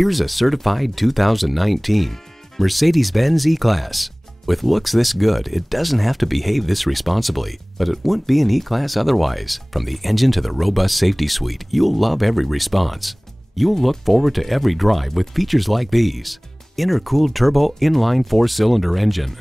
Here's a certified 2019 Mercedes-Benz E-Class. With looks this good, it doesn't have to behave this responsibly, but it wouldn't be an E-Class otherwise. From the engine to the robust safety suite, you'll love every response. You'll look forward to every drive with features like these. Intercooled turbo inline four-cylinder engine,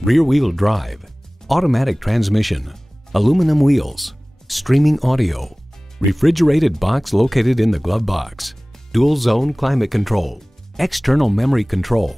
rear-wheel drive, automatic transmission, aluminum wheels, streaming audio, refrigerated box located in the glove box, dual zone climate control, external memory control,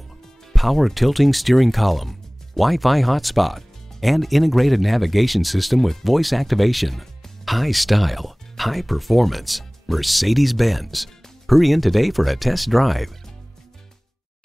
power tilting steering column, Wi-Fi hotspot, and integrated navigation system with voice activation. High style, high performance, Mercedes-Benz. Hurry in today for a test drive.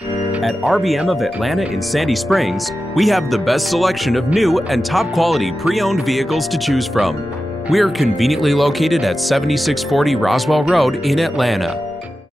At RBM of Atlanta in Sandy Springs, we have the best selection of new and top quality pre owned vehicles to choose from. We are conveniently located at 7640 Roswell Road in Atlanta.